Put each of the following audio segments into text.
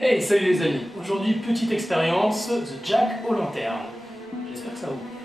Hey, salut les amis Aujourd'hui, petite expérience, The Jack aux lanternes. J'espère que ça vous plaire.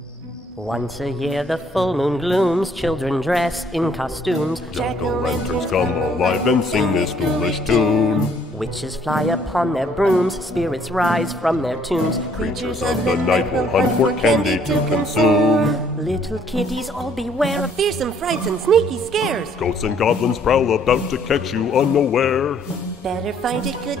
Once a year the full moon glooms, children dress in costumes. Jack-o'-lanterns come alive and sing this foolish tune. Witches fly upon their brooms, spirits rise from their tombs. Creatures of the night will hunt for candy to consume. Little kiddies all beware of fearsome frights and sneaky scares. Ghosts and goblins prowl about to catch you unaware. Better find a good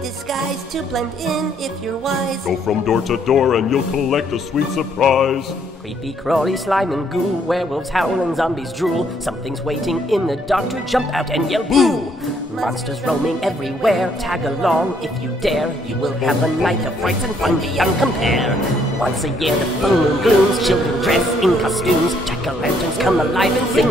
disguise to blend in if you're wise. Go from door to door and you'll collect a sweet surprise. Creepy, crawly, slime and goo, werewolves howl and zombies drool. Something's waiting in the dark to jump out and yell boo! Monsters roaming everywhere, tag along if you dare. You will have a night of frights and fun beyond compare. Once a year the full moon glooms, children dress in costumes. Jack-o'-lanterns come alive and sing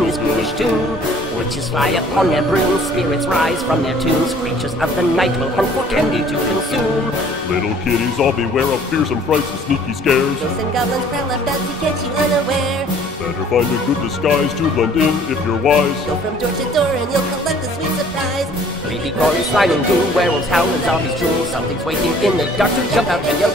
this foolish tune. Witches fly upon their brooms, spirits rise from their tombs. Creatures of the night will hunt for candy to consume. Little kiddies all beware of fearsome frights and sneaky scares. Ghosts and goblins prowl about to catch you unaware. Better find a good disguise to blend in if you're wise. Go from door to door and you'll collect a sweet surprise. Creepy, crawly, slime and goo, werewolves howl and zombies drool. Something's waiting in the dark to jump out and yell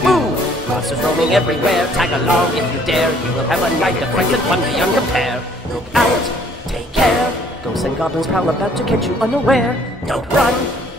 boo! Monsters roaming everywhere, tag along if you dare. You will have a night of frights and fun beyond compare. Look out, take care. Ghosts and goblins prowl about to catch you unaware. Don't run,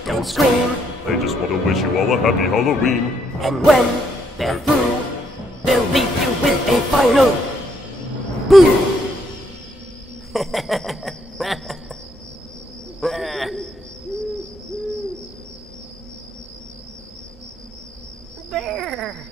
don't scream, They just want to wish you all a happy Halloween. and when they're through, they'll leave you with a final boo! There.